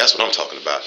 That's what I'm talking about.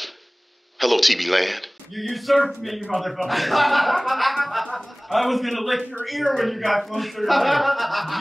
Hello, TV Land. You usurped me, you motherfucker. I was gonna lick your ear when you got closer to me.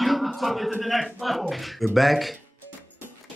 You took it to the next level. We're back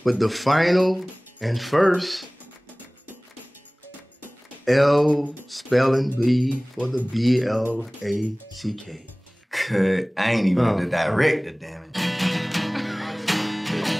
with the final and first L spelling B for the B L A C K. Cut. I ain't even Oh. the director, damn it.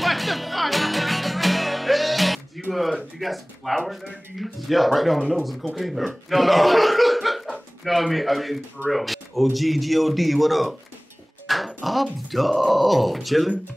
What the fuck? Do you uh do you got some flour that you use? Yeah, right down the nose of cocaine there. No, no. no, I mean I mean for real. OG G-O-D, what up? Up, dog. Chillin'?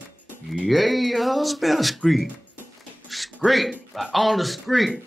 Yeah. Spell street. Street. Like on the street.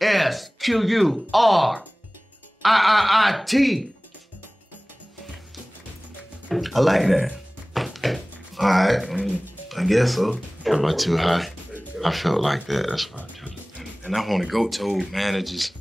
S Q U R I I I T. I like that. All right, I, mean, I guess so. Am I too high? I felt like that. That's why I tried to. And I want to go told, man. It just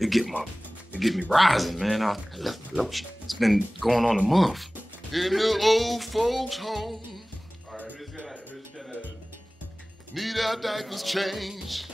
it get my it get me rising, man. I, I left my lotion. It's been going on a month. In the old folks' home, All right, who's gonna who's gonna need our diapers changed.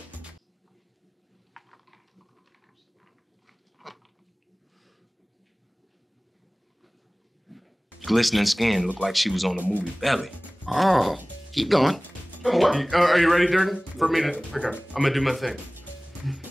Glistening skin, looked like she was on the movie Belly. Oh, keep going. Come on. Uh, are you ready, Durden? For me to. Okay. I'm gonna do my thing.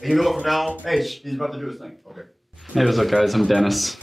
And you know what? From now, hey, he's about to do his thing. Okay. Hey, what's up, guys? I'm Dennis.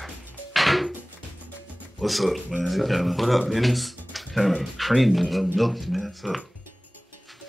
What's up, man? What's up? Kinda, what up, Dennis? Kind of creamy, milky, man. What's up?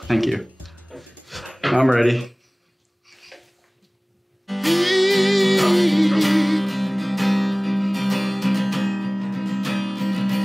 Thank you. I'm ready.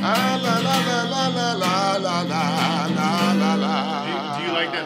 Ah, la la la la la la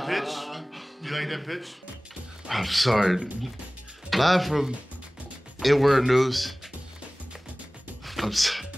that pitch? You like that pitch? I'm sorry. Live from Inward News. I'm sorry.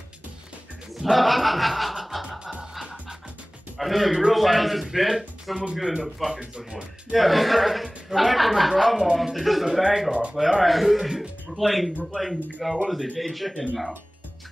I know you realize this bit, someone's gonna end up fucking someone. Yeah, it went from a drama off to just a bag off. Like, all right, we're playing, we're playing. Uh, what is it? Gay chicken now.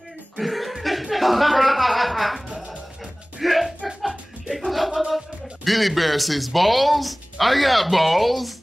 Billy Bear says, balls? I got balls.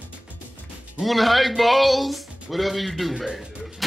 You wanna hike balls? Whatever you do, man.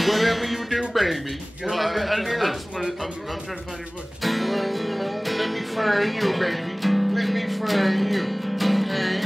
Whatever you do, baby. Well, I, I, I just wanted, I'm, I'm trying to find your voice. Well, you know, let me find you, baby. Let me find you. Okay?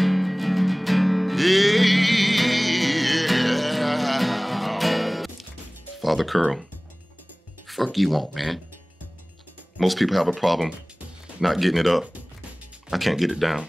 Yeah. Father Curl. Fuck you want, man. Most people have a problem not getting it up. I can't get it down.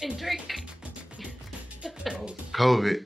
And drink. COVID.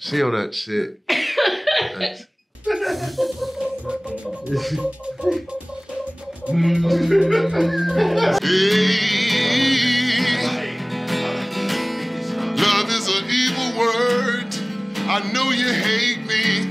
See all that shit. Hey. Love is an evil word. I know you hate me.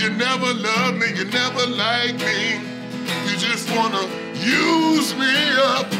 You never love me. You never like me. You just wanna use me up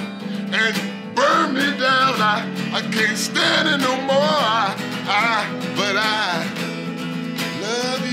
and burn me down. I, I can't stand it no more. I, I, but I love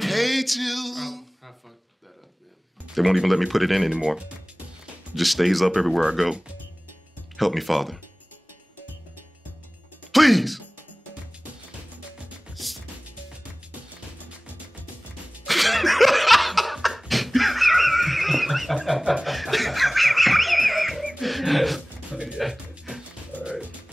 you, hate you. They won't even let me put it in anymore. Just stays up everywhere I go. Help me, Father. Please.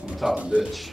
I'm a top bitch.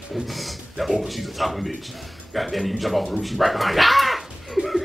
Yeah, oh, but she's a topping bitch. God damn it, you jump off the roof, she right behind you. Ah!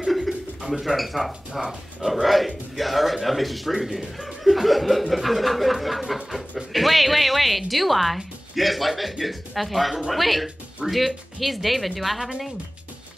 I'm gonna try to top the top. All right. Yeah, all right. That makes you straight again. Wait, wait, wait. Do I? yes, like that. Yes. Okay. All right, we're running wait. here. Breathe. Do he's David. Do I have a name?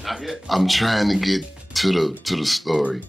Not yet. I'm trying to get to the to the story,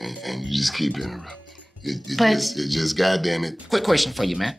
and, and you just keep interrupting. It, it But- just it just goddamn it. Quick question for you, man.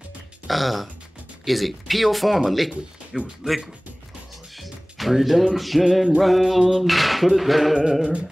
Uh, is it pure form or liquid? It was liquid. Redemption round. Put it there.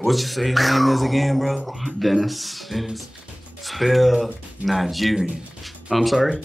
What you say his name is again, bro? Dennis. Dennis. Spell Nigerian. I'm sorry.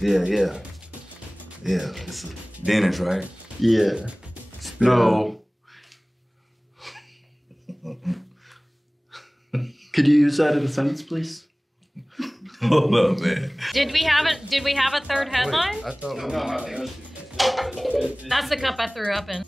Yeah, yeah. Yeah, it's a Dennis, right? Yeah. No. Could you use that in a sentence, please? Hold up, man. Did we have a Did we have a third oh, headline? I thought. That's the cup I threw up in.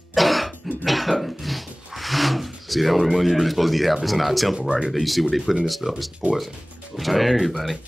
See, that one you really supposed to have this in our temple right here. There you see what they put in this stuff. It's the poison. I hear you, buddy.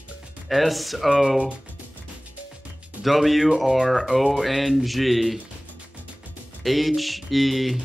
S O W R O N G H E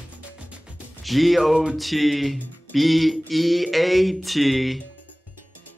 G O T B E A T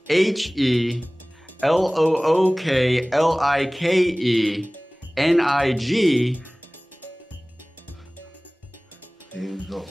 H E L O O K L I K E N I G Here you go.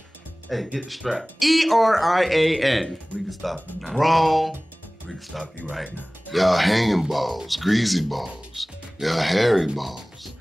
Hey, get the strap. E R I A N. We can stop you now. Wrong. We can stop you right now. There are hanging balls, greasy balls. There are hairy balls.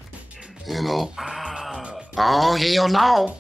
You know, ah. Oh, hell no.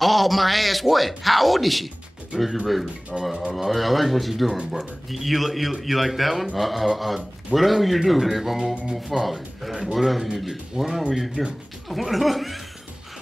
Oh, my ass what? How old is she? look at baby. I, I, I, I like what you're doing, brother. You you you like that one? I, I, I, whatever you do, babe, I'm gonna, I'm gonna follow you. Whatever you do, whatever you do,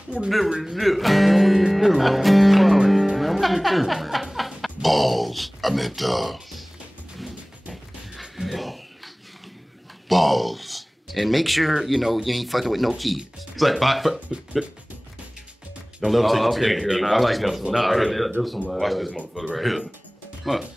Whatever you do. whatever you do, I'm gonna you. Man, what you do. Balls. I meant uh. Balls. And make sure, you know, you ain't fucking with no kids. It's like five. Don't let Oh, them take okay. you. I Watch like this this motherfucker. No, right there- here. there's some, uh, Watch this motherfucker right here. What?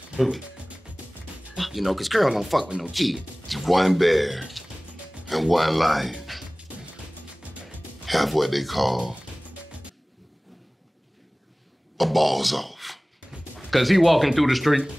You know, cause girl don't fuck with no kids. It's one bear and one lion have what they call a balls off. Cause he walking through the street.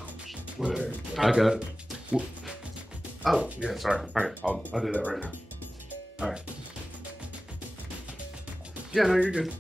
Whatever. I got it. Oh, yeah, sorry. All right, I'll, I'll do that right now. All right. Yeah, no, you're good.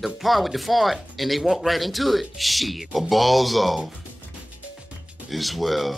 The part with the fart and they walk right into it. Shit. A balls off is where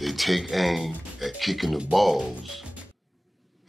they take aim at kicking the balls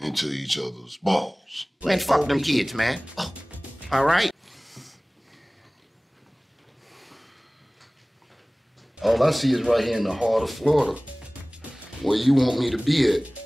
into each other's balls. Man, fuck them kids, man. All right. All I see is right here in the heart of Florida, where you want me to be at.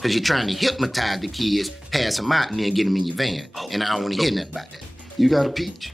Cause you're trying to hypnotize the kids, pass them out, and then get them in your van. And I don't want to hear nothing about that. You got a peach.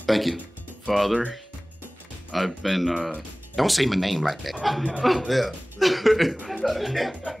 Thank you. Father, I've been, uh. Don't say my name like that.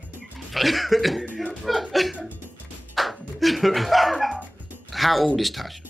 How old is Tasha?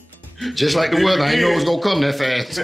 Just like the weather, I ain't know it was gonna come that fast.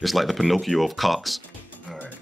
It's like the Pinocchio of cocks. All right.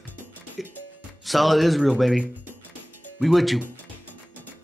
Solid Israel, baby. We with you.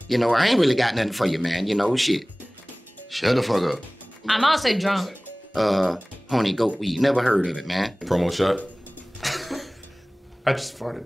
You know, I ain't really got nothing for you, man. You know, shit. Shut the fuck up. I'm also drunk. Uh, honey goat weed. Never heard of it, man. Promo shot. I just farted.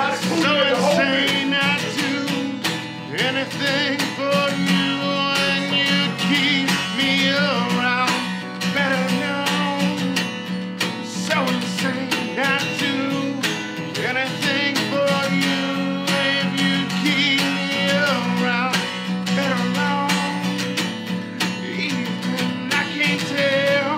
So insane I do anything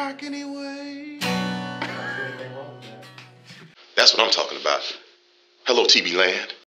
anyway. That's what I'm talking about. Hello, TV land.